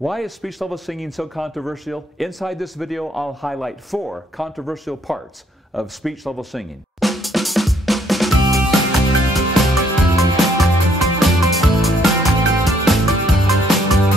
Why is speech level singing so controversial? Inside this video, I'll highlight four controversial parts of speech level singing.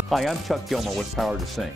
Hi, I'm Chuck Gilmore with Power to Sing.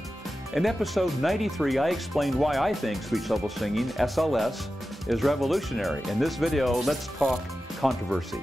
In episode 93, I explained why I think speech level singing, SLS, is revolutionary. In this video, let's talk controversy.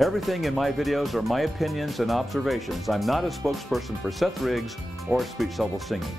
Everything in my videos are my opinions and observations. I'm not a spokesperson for Seth Riggs or speech level singing.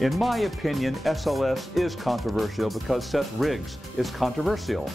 In my opinion, SLS is controversial because Seth Riggs is controversial.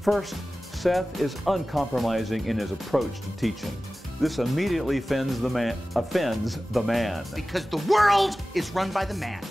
First, Seth is uncompromising in his approach to teaching. This immediately offends the man. Offends the man. Because the world is run by the man.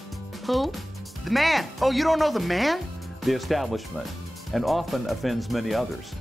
Who? The man. Oh, you don't know the man? The establishment, and often offends many others.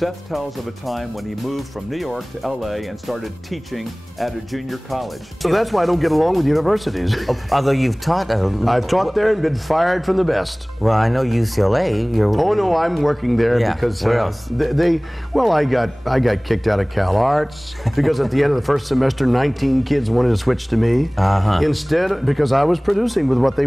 Seth tells of a time when he moved from New York to LA and started teaching at a junior college. So that's why I don't get along with universities. Although you've taught, uh, I've taught there and been fired from the best. well, I know UCLA. You're Oh no, I'm working there Yeah, because where uh, else? they, they. Well, I got I got kicked out of Cal Arts because at the end of the first semester, 19 kids wanted to switch to me. Uh-huh. Instead, because I was producing with what they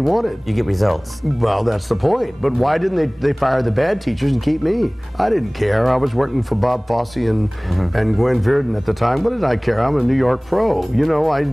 wanted. you get results. Well, that's the point. But why didn't they, they fire the bad teachers and keep me? I didn't care. I was working for Bob Fosse and, Mm-hmm. and Gwen Verdon at the time. What did I care? I'm a New York pro. You know, I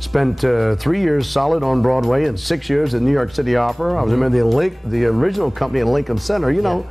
spent uh, three years solid on Broadway and six years at New York City Opera. I was a member of the, Link, the original company at Lincoln Center. You know,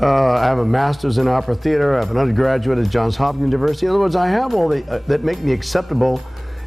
uh, I have a master's in opera theater. I have an undergraduate at Johns Hopkins University. In other words, I have all the, uh, that make me acceptable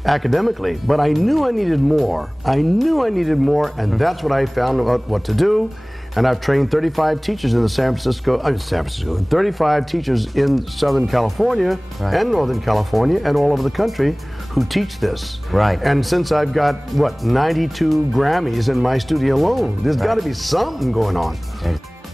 academically, but I knew I needed more. I knew I needed more, and that's what I found out what to do. And I've trained 35 teachers in the San Francisco, uh, San Francisco, 35 teachers in Southern California Right. and Northern California and all over the country who teach this. Right. And since I've got what 92 Grammys in my studio alone, there's got to be something going on.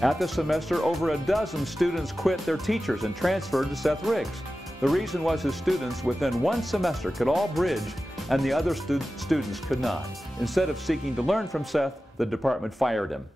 At the semester, over a dozen students quit their teachers and transferred to Seth Riggs. The reason was his students within one semester could all bridge and the other stu- students could not. Instead of seeking to learn from Seth, the department fired him.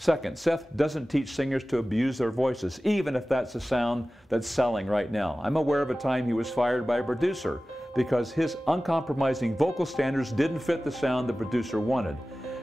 Second, Seth doesn't teach singers to abuse their voices, even if that's a sound that's selling right now. I'm aware of a time he was fired by a producer because his uncompromising vocal standards didn't fit the sound the producer wanted.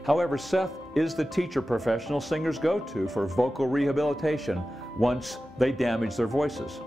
However, Seth is the teacher professional singers go to for vocal rehabilitation once they damage their voices.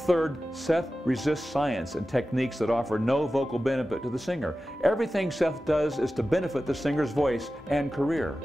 Third, Seth resists science and techniques that offer no vocal benefit to the singer. Everything Seth does is to benefit the singer's voice and career.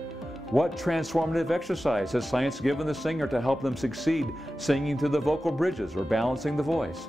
What transformative exercise has science given the singer to help them succeed singing through the vocal bridges or balancing the voice?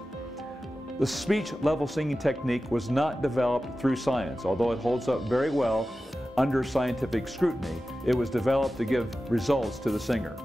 The speech level singing technique was not developed through science, although it holds up very well under scientific scrutiny. It was developed to give results to the singer.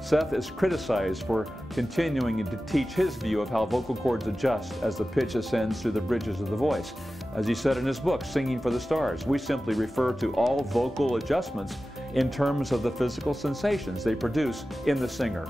Seth is criticized for continuing to teach his view of how vocal cords adjust as the pitch ascends through the bridges of the voice. As he said in his book, Singing for the Stars, we simply refer to all vocal adjustments in terms of the physical sensations they produce in the singer.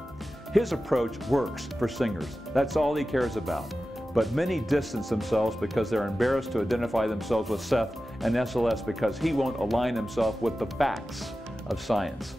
His approach works for singers. That's all he cares about. But many distance themselves because they're embarrassed to identify themselves with Seth and SLS because he won't align himself with the facts of science.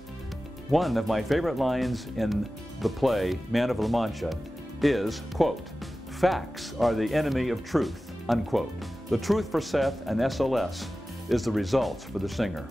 One of my favorite lines in the play Man of La Mancha is, quote, facts are the enemy of truth, unquote. The truth for Seth and SLS is the results for the singer.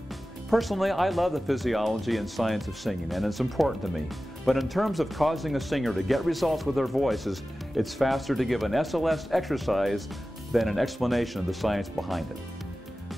Personally, I love the physiology and science of singing, and it's important to me. But in terms of causing a singer to get results with their voices, it's faster to give an SLS exercise than an explanation of the science behind it.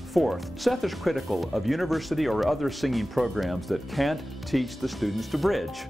Fourth, Seth is critical of university or other singing programs that can't teach the students to bridge.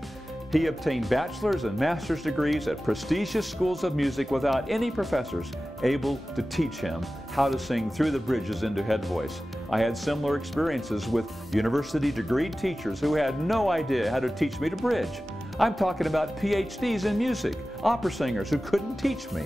He obtained bachelor's and master's degrees at prestigious schools of music without any professors able to teach him how to sing through the bridges into head voice. I had similar experiences with university degree teachers who had no idea how to teach me to bridge. I'm talking about PhDs in music, opera singers who couldn't teach me.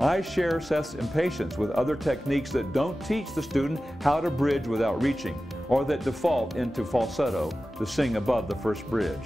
I share Seth's impatience with other techniques that don't teach the student how to bridge without reaching, or that default into falsetto to sing above the first bridge.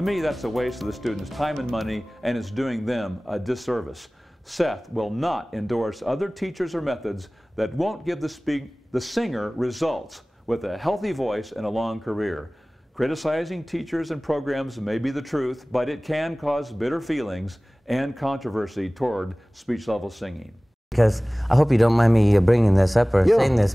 To me, that's a waste of the student's time and money and is doing them a disservice. Seth will not endorse other teachers or methods that won't give the, speak, the singer results with a healthy voice and a long career. Criticizing teachers and programs may be the truth, but it can cause bitter feelings and controversy toward speech level singing. Because I hope you don't mind me uh, bringing this up or Yeah. saying this,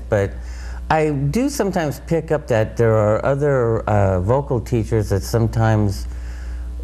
but I do sometimes pick up that there are other uh, vocal teachers that sometimes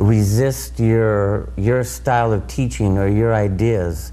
resist your your style of teaching or your ideas.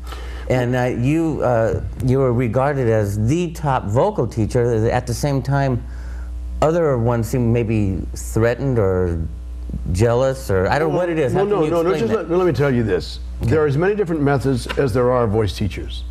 And uh, you uh, you were regarded as the top vocal teacher. At the same time, other ones seem maybe threatened or jealous, or I don't know what it is. Well, no, no, no. Just let, let me tell you this: there are as many different methods as there are voice teachers,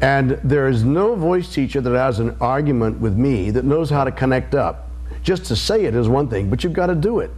and there is no voice teacher that has an argument with me that knows how to connect up. Just to say it is one thing, but you've got to do it.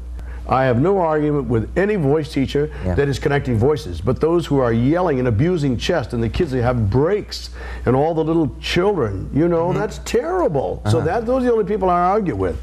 I have no argument with any voice teacher Yeah. that is connecting voices, but those who are yelling and abusing chest and the kids that have breaks and all the little children, you know, Mm-hmm. that's terrible. So Uh-huh. that those are the only people I argue with.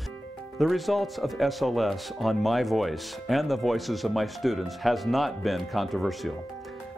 The results of SLS on my voice and the voices of my students has not been controversial.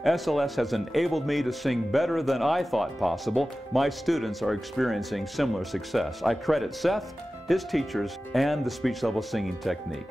SLS has enabled me to sing better than I thought possible. My students are experiencing similar success. I credit Seth, his teachers, and the speech level singing technique.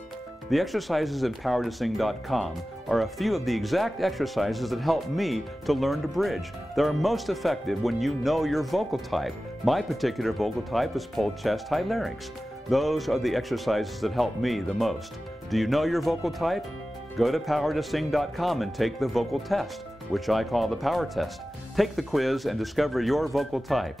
The exercises at powertosing.com are a few of the exact exercises that help me to learn to bridge. They're most effective when you know your vocal type. My particular vocal type is pull chest high larynx. Those are the exercises that help me the most. Do you know your vocal type? Go to powertosing.com and take the vocal test, which I call the power test. Take the quiz and discover your vocal type.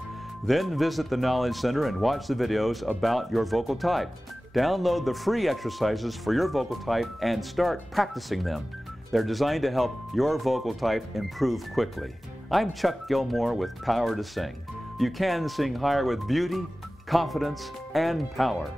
Then visit the Knowledge Center and watch the videos about your vocal type. Download the free exercises for your vocal type and start practicing them. They're designed to help your vocal type improve quickly. I'm Chuck Gilmore with Power to Sing. You can sing higher with beauty, confidence, and power.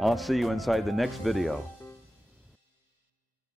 I'll see you inside the next video.